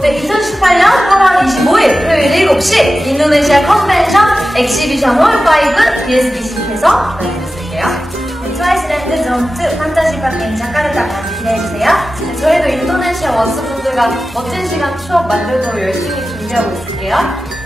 2018년 8월 25일 토요일 7시 인도네시아 컨벤션 엑시비션 홀5 BSBC에서 만나주실게요. 트와이스랜드 존2 판타지 파킹 자카르타 많이 기대해주세요. 네, 저희도 인도네시아 원스분들과 멋진 시간 추억 만들도록 열심히 준비하고 있을게요.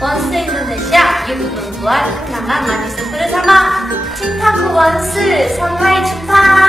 원스 인도네시아 유부분부와 한나만 많이 스프를 삼아 틴타쿠 원스 상하이 축하